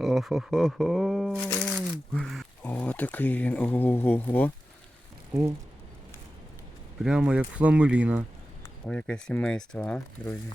Ого-го-го. О, такий він. Ого-го-го. О. Прямо як фламуліна. О, яке сімейство, а, друзі.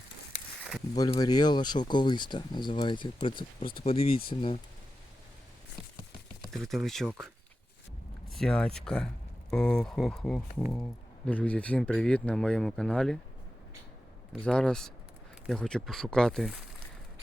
Больваріола шовковиста називається. Просто- подивіться на трутовичок. Цяцька. Охо-хо-хо. Друзі, всім привіт на моєму каналі. Зараз я хочу пошукати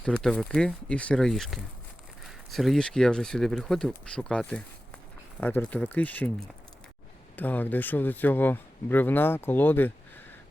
трутовики і сироїшки. Сироїшки я вже сюди приходив шукати, а трутовики ще ні. Так, дійшов до цього бревна, колоди.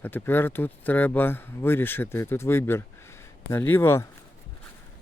А тепер тут треба вирішити. Тут вибір. Наліво,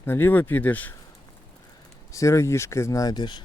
наліво підеш, сироїшки знайдеш.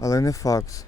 Але не факт.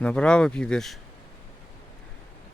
Направо підеш,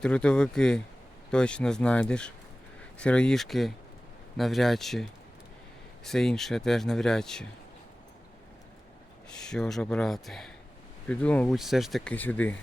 трутовики точно знайдеш. Сироїшки навряд чи. Все інше теж навряд чи. Що ж обрати? Піду, мабуть, все ж таки сюди,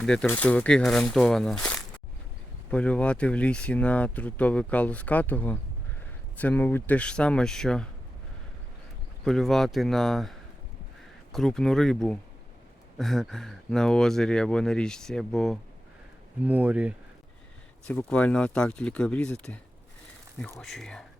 де трутовики гарантовано. Полювати в лісі на трутовика лускатого. Це, мабуть, те ж саме, що полювати на крупну рибу на озері або на річці, або в морі. Це буквально отак тільки обрізати. Не хочу я.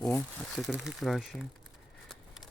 О, а це трохи краще.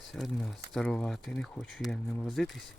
Все одно старувати. Не хочу я ним возитись.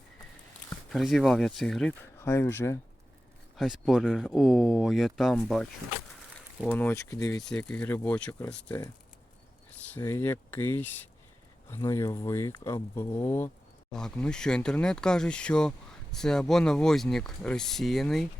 Прозівав я цей гриб, хай уже. Хай спори. О, я там бачу. Оночки, дивіться, який грибочок росте. Це якийсь гнойовик або. Так, ну що, інтернет каже, що це або навозник розсіяний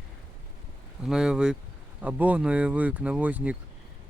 гнойовик, або гнойовик навозник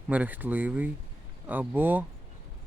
мерехтливий, або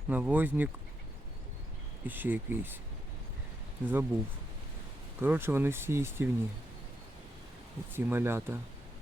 навозник іще якийсь. Забув. Коротше, вони всі їстівні. Ці малята.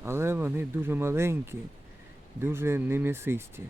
Але вони дуже маленькі, дуже нем'ясисті.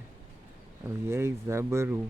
Але я їх заберу.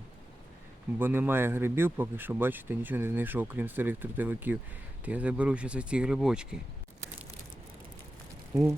Бо немає грибів, поки що, бачите, нічого не знайшов, крім старих трутовиків. То я заберу зараз ці грибочки. О!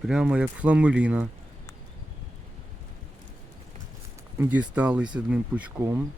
Прямо як фламуліна. Дістались одним пучком.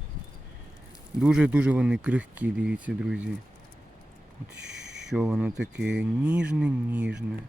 Дуже-дуже вони крихкі, дивіться, друзі. От що воно таке? Ніжне, ніжне.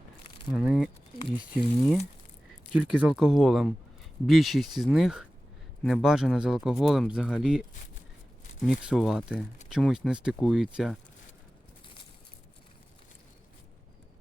Вони їстівні, тільки з алкоголем. Більшість з них не бажано з алкоголем взагалі міксувати. Чомусь не стикується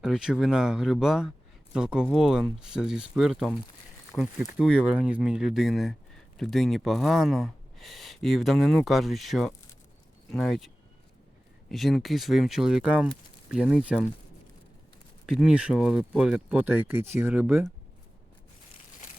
речовина гриба з алкоголем, зі спиртом конфліктує в організмі людини. Людині погано. І в давнину кажуть, що навіть жінки своїм чоловікам, п'яницям підмішували поряд потайки ці гриби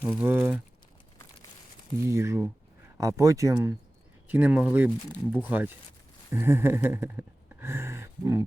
в їжу, а потім ті не могли бухати.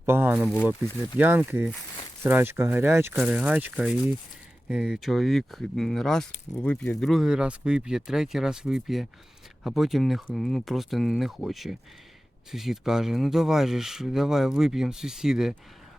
Погано було після п'янки, срачка, гарячка, ригачка і чоловік раз вип'є, другий раз вип'є, третій раз вип'є, а потім не, ну, просто не хоче. Сусід каже, ну давай же ж, давай вип'ємо, сусіде.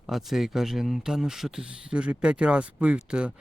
А цей каже, ну та ну що ти сусід вже п'ять разів пив та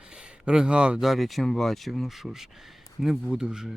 ригав далі, чим бачив. Ну що ж, не буду вже.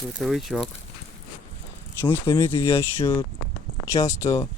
Крутовичок. Чомусь помітив я, що часто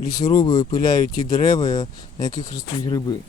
лісоруби опиляють ті дерева, на яких ростуть гриби.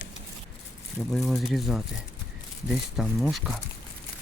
Треба його зрізати. Десь там ножка.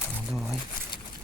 О, давай.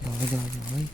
Давай, давай, давай.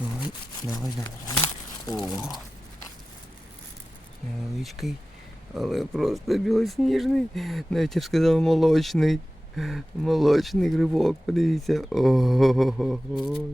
Давай, давай, давай. О. Невеличкий, але просто білосніжний. Навіть я б сказав молочний. Молочний грибок, подивіться. Ого.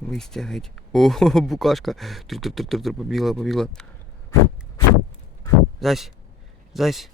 Листя геть. О, букашка. Тур-тур-тур-тур побігла, побігла. Зась. Зась.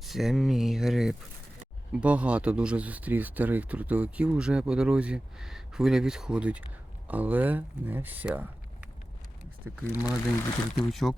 Це мій гриб. Багато дуже зустрів старих трутовиків уже по дорозі. Хвиля відходить. Але не вся. Ось такий молоденький трутовичок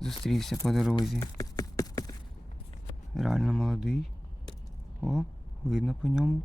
зустрівся по дорозі. Реально молодий. О, видно по ньому.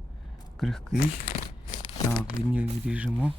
Крихкий. Так, від нього відріжемо.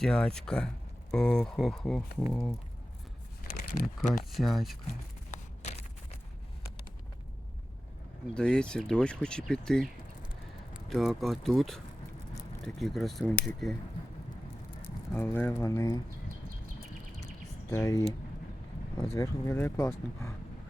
Цяцька. Охо-хо-хо. Яка цяцька. Здається, дощ хоче піти. Так, а тут такі красунчики. але вони старі. А зверху виглядає класно.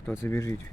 Хто це біжить?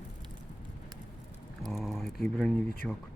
О, який бронєвічок.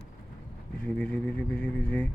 Біжи, біжи, біжи, біжи, біжи.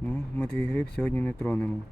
Ну, ми твій гриб сьогодні не тронемо.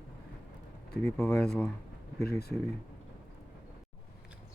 Тобі повезло. Біжи собі.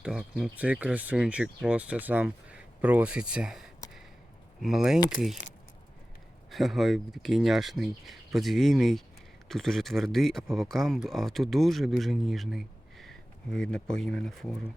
Так, ну цей красунчик просто сам проситься. Маленький. Ой, такий няшний, подвійний. Тут уже твердий, а по бокам, а тут дуже-дуже ніжний. Видно по на фору.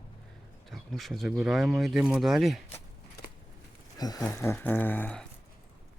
Так, ну що, забираємо, йдемо далі. Ха-ха-ха.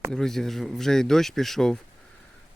Друзі, вже- і дощ пішов.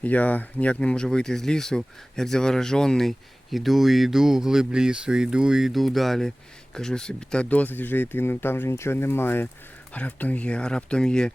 Я ніяк не можу вийти з лісу, як заворожений. Йду і йду вглиб лісу, йду і йду далі. Кажу собі, та досить вже йти, ну там вже нічого немає. А раптом є, а раптом є.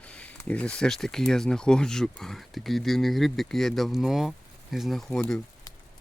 І все ж таки я знаходжу такий дивний гриб, який я давно не знаходив.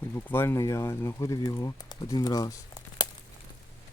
От буквально я знаходив його один раз.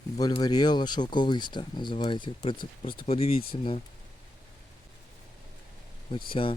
Вольваріела шовковиста називається. Просто подивіться на оця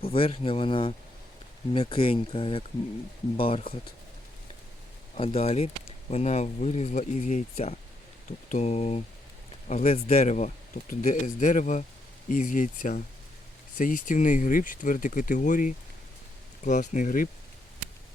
поверхня, вона м'якенька, як бархат. А далі вона вилізла із яйця. Тобто, але з дерева. Тобто з дерева і з яйця. Це їстівний гриб четвертої категорії. Класний гриб.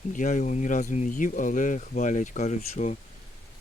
Я його ні разу не їв, але хвалять, кажуть, що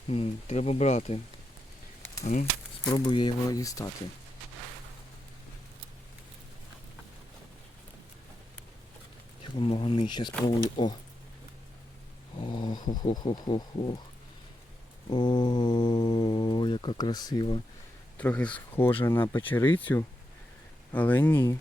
ну, треба брати. А ну, спробую я його дістати. Якомога нижче спробую. О! Ох, ох, ох, ох, ох, ох. О, яка красива. Трохи схожа на печерицю, але ні.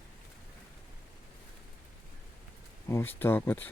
Ось так от.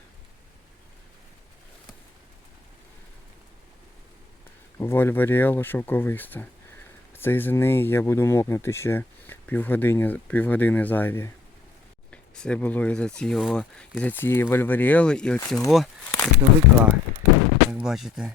Вольваріела шовковиста. Це із неї я буду мокнути ще півгодини, півгодини зайві. Все було із-за цього, із-за цієї вольваріели і оцього портовика. Як бачите,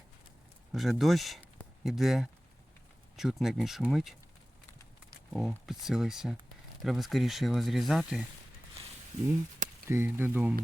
вже дощ іде. Чутно як він шумить. О, підсилився. Треба скоріше його зрізати і йти додому.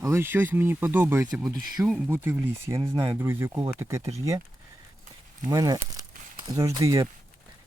Але щось мені подобається по дощу бути в лісі. Я не знаю, друзі, у кого таке теж є. У мене завжди є,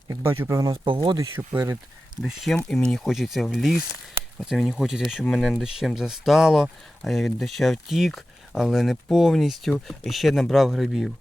як бачу прогноз погоди, що перед дощем і мені хочеться в ліс. Оце мені хочеться, щоб мене дощем застало, а я від доща втік, але не повністю. І ще набрав грибів.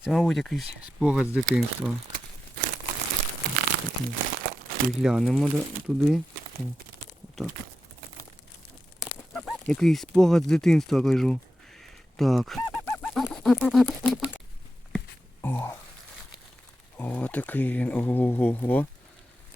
Це, мабуть, якийсь спогад з дитинства. Глянемо туди. О, отак. Якийсь спогад з дитинства кажу. Так. О. О, такий він. Ого-го.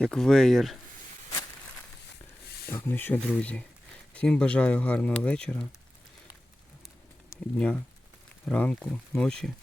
Як веєр. Так, ну що, друзі. Всім бажаю гарного вечора. Дня, ранку, ночі.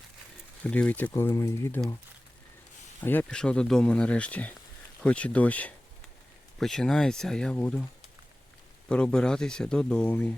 Хто дивиться, коли мої відео. А я пішов додому нарешті. Хоч і дощ починається, а я буду пробиратися додому.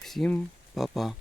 Всім па-па.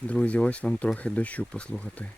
Друзі, ось вам трохи дощу послухати.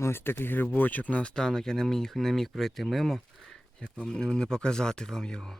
Ось такий грибочок на останок я не міг, не міг пройти мимо. Як вам не- не показати вам його.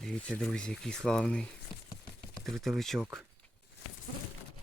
Дивіться, друзі, який славний тритовичок.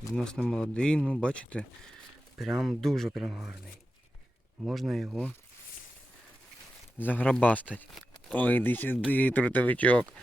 Відносно молодий, ну бачите, прям дуже прям гарний. Можна його заграбастать. Ой, іди сюди, трутовичок.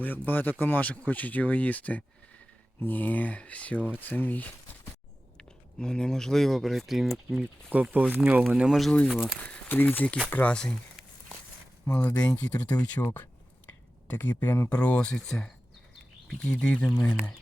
Ой, як багато комашок хочуть його їсти. Ні, все, це мій. Ну неможливо пройти повз нього, неможливо. Дивіться, який красень. Молоденький трутовичок. Такий прямо проситься. Підійди до мене.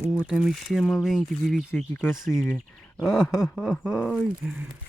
О, там іще маленькі, дивіться, які красиві. Ага-га-гай.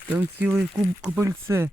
Там ціле куб купальце.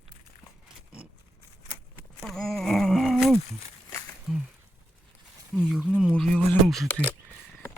Ніяк не можу його зрушити.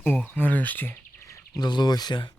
О, нарешті. Вдалося.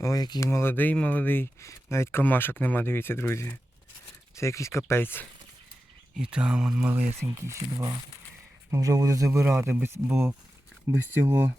Ой, який молодий, молодий. Навіть камашок нема, дивіться, друзі. Це якийсь капець. І там он малесенький всі два. Ну, вже буду забирати, бо без цього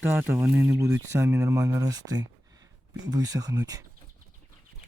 тата вони не будуть самі нормально рости. Висохнуть.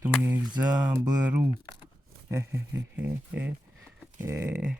Тому я їх заберу. Хе-хе-хе-хе. Е.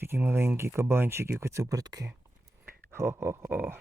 Такі маленькі кабанчики, коцюпертки. Хо-хо-хо.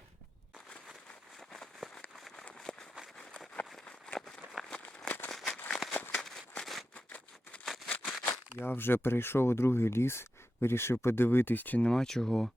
Я вже перейшов у другий ліс, вирішив подивитись, чи нема чого.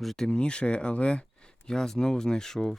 Вже темніше, але я знову знайшов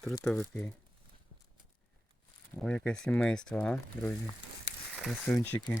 трутовики. Ой, яке сімейство, а, друзі? Красунчики.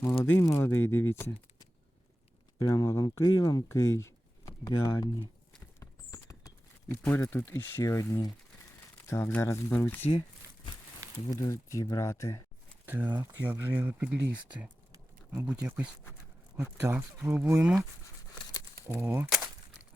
Молодий, молодий, дивіться. Прямо ламкий, ламкий. Ідеальні. І поряд тут іще одні. Так, зараз беру ці буду ті брати. Так, як же його підлізти? Мабуть, якось отак спробуємо. О,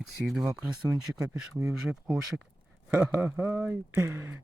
ці два красунчика пішли вже в кошик. Ха-ха-ха,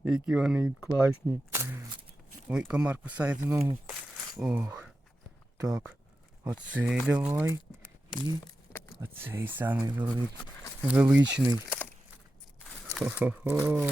які вони класні. Ой, комар кусає за ногу. Ох. Так, оцей давай. І оцей самий вели... величний. Хо-хо-хо.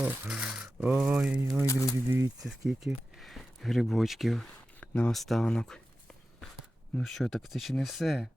Ой-ой-ой, друзі, дивіться, скільки грибочків на останок. Ну що, так це ще не все.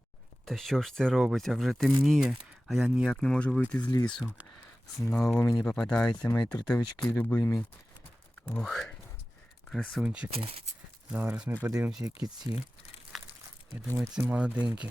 Та що ж це робиться? Вже темніє, а я ніяк не можу вийти з лісу. Знову мені попадаються мої трутовички любимі. Ох, красунчики. Зараз ми подивимося, які ці. Я думаю, це молоденькі.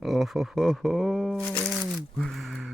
Охо-хо-хо.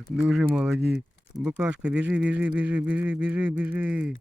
Дуже молоді. Букашка, біжи, біжи, біжи, біжи, біжи, біжи.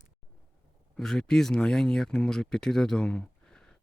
Вже пізно, а я ніяк не можу піти додому.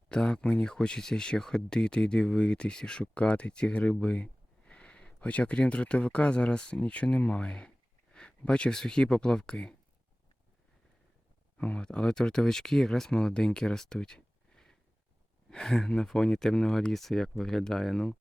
Так мені хочеться ще ходити і дивитися, шукати ці гриби. Хоча крім трутовика зараз нічого немає. Бачив сухі поплавки. От, але трутовички якраз молоденькі ростуть. На фоні темного лісу як виглядає, ну.